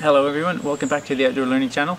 Hello everyone, welcome back to the Outdoor Learning Channel.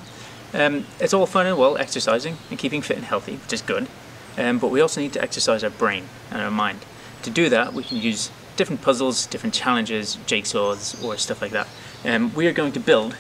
Um, it's all fun and well exercising and keeping fit and healthy, which is good, um, but we also need to exercise our brain and our mind. To do that we can use different puzzles, different challenges, jigsaws or stuff like that. Um, we are going to build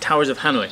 Towers of Hanoi,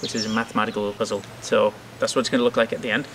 which is a mathematical puzzle, so that's what it's going to look like at the end.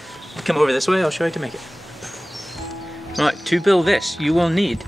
Come over this way, I'll show you how to make it. Right, to build this you will need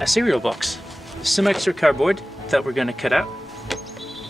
a cereal box, some extra cardboard that we're going to cut out,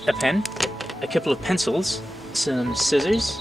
a pen, a couple of pencils, some scissors,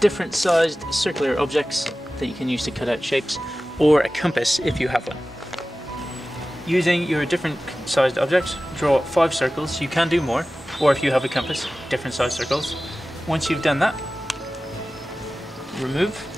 different sized circular objects that you can use to cut out shapes, or a compass if you have one. Using your different sized objects, draw five circles. You can do more, or if you have a compass, different sized circles. Once you've done that, remove,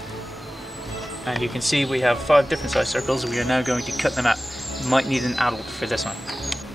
and you can see we have five different sized circles. We are now going to cut them out. might need an adult for this one.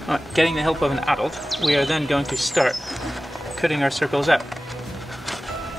Right, getting the help of an adult, we are then going to start cutting our circles out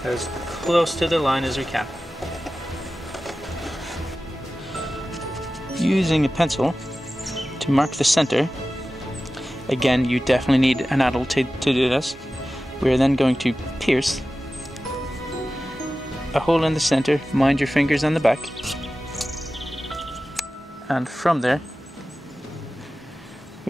as close to the line as we can. Using a pencil to mark the center, again you definitely need an adult to, to do this, we are then going to pierce a hole in the center, mind your fingers on the back, and from there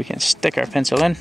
we can stick our pencil in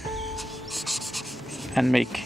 and make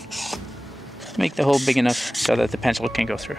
make the hole big enough so that the pencil can go through.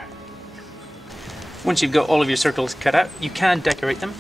Once you've got all of your circles cut out, you can decorate them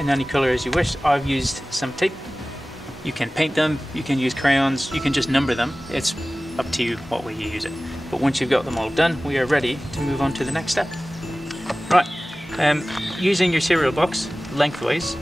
in any color as you wish. I've used some tape. You can paint them, you can use crayons, you can just number them. It's up to you what way you use it. But once you've got them all done, we are ready to move on to the next step. Right, um, using your cereal box lengthways,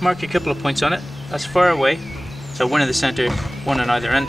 mark a couple of points on it as far away so one in the center, one on either end.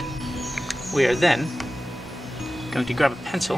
We are then going to grab a pencil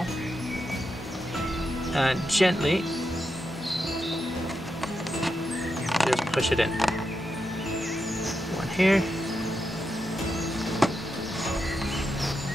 and gently just push it in. One here.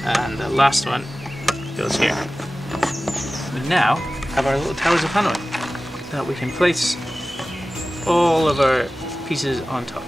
And the last one goes here. We now have our little towers of Hanoi that we can place all of our pieces on top.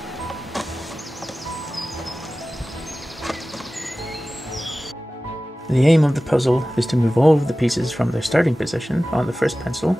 The aim of the puzzle is to move all of the pieces from their starting position on the first pencil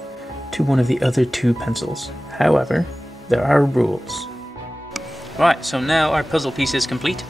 to one of the other two pencils. However, there are rules. Right, so now our puzzle piece is complete.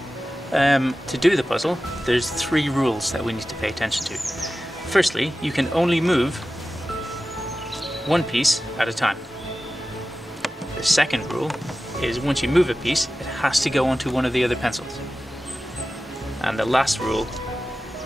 Um, to do the puzzle, there's three rules that we need to pay attention to. Firstly, you can only move one piece at a time. The second rule is once you move a piece, it has to go onto one of the other pencils. And the last rule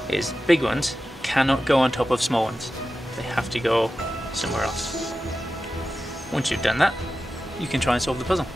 is big ones cannot go on top of small ones. They have to go somewhere else. Once you've done that, you can try and solve the puzzle.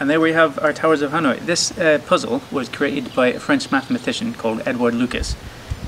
And there we have our Towers of Hanoi. This uh, puzzle was created by a French mathematician called Edouard Lucas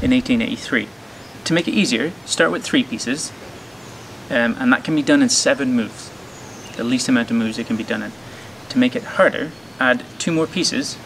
in 1883. To make it easier, start with three pieces, um, and that can be done in seven moves. The least amount of moves it can be done in. To make it harder, add two more pieces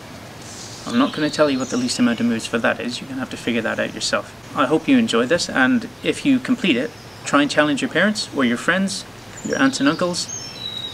I'm not going to tell you what the least amount of moves for that is, you're going to have to figure that out yourself. I hope you enjoy this, and if you complete it, try and challenge your parents or your friends, your aunts and uncles,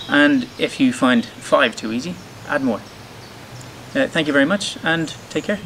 and if you find five too easy, add more. Uh, thank you very much, and take care.